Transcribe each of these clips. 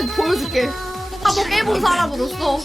보여줄게. 사보 깨본 사람으로서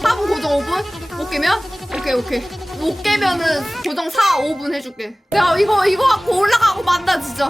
사보 고정 5분? 못 깨면? 오케이 오케이. 못 깨면은 고정 4, 5분 해줄게. 내가 이거 이거 갖고 올라가고 만다 진짜.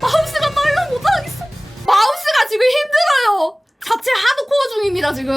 마우스가 떨려 못하겠어. 마우스가 지금 힘들어요. 자체 하드코어 중입니다 지금.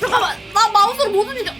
잠깐만 나 마우스를 못 움직여.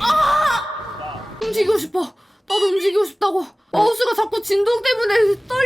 아! 움직이고 싶어. 나도 움직이고 싶다고. 마우스가 자꾸 진동 때문에 떨려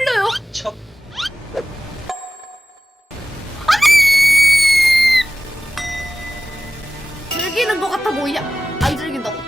즐기는 것 같아 보이냐? 안 즐긴다고.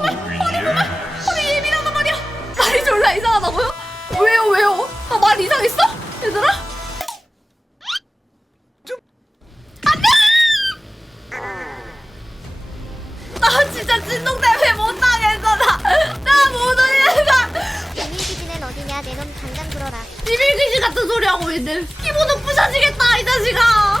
있네. 키보드 부셔지겠다 이 자식아.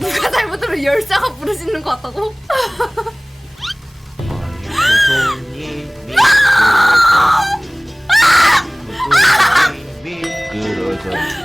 누가 잘못하면 열쇠가 부러지는 것 같다고?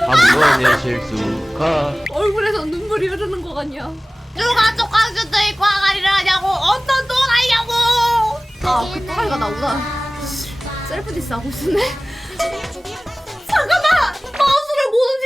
한 번의 실수가 얼굴에서 눈물이 흐르는 것 같냐? 누가 있고 항아리를 하냐고 어떤 또라이냐고 아그 또라이가 나오다 셀프 디스 하고 있었네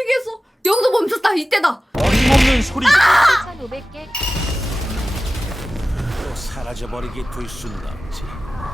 움직이겠어? 여기서 멈췄다 이때다. 어림없는 소리. 1500개. 또 사라져버리게 없지.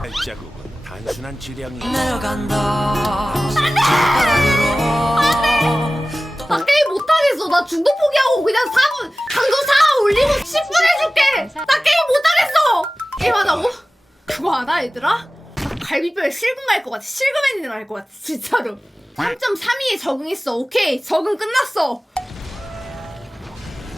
발자국은 단순한 질량이. 나 게임 못하겠어. 나 중도 포기하고 그냥 4분 강도 4 올리고 10분 해줄게. 나 게임 못하겠어. 게임하자고? 그거 알아 얘들아? 나 갈비뼈에 실금 갈 것 같아. 실금 엔딩 할것 같아 진짜로 3.32에 적응했어 오케이 적응 끝났어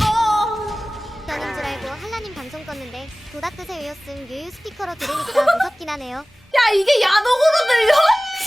어... 전인 줄 알고 한라님 방송 껐는데 도다크새 외웠음 유유 스피커로 들으니까 무섭긴 하네요 야 이게 야동으로 들려?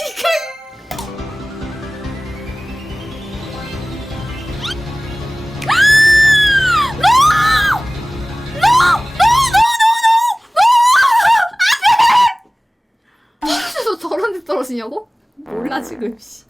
이게 아! 떨어지냐고? 몰라 지금 씨.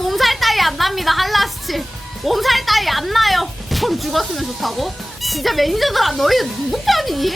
아 몸살 따위 안 납니다 한라스치 몸살 따위 안 나요 전 죽었으면 좋다고? 진짜 매니저들아 너희 누구 편이니?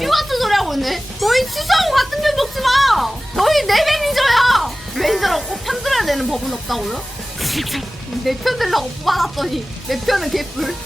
이 같은 소리 하고 있네 너희 취소하고 같은 편 먹지 마 너희 내 매니저야 매니저라고 꼭 편들어야 되는 법은 없다고요? 진짜 내 편 들라고 뽑아놨더니 내 편은 개뿔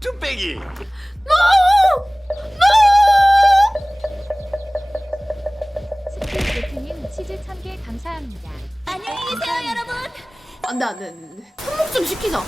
뚝배기. NO! 대 안돼 안돼 안돼 손목 좀 시키자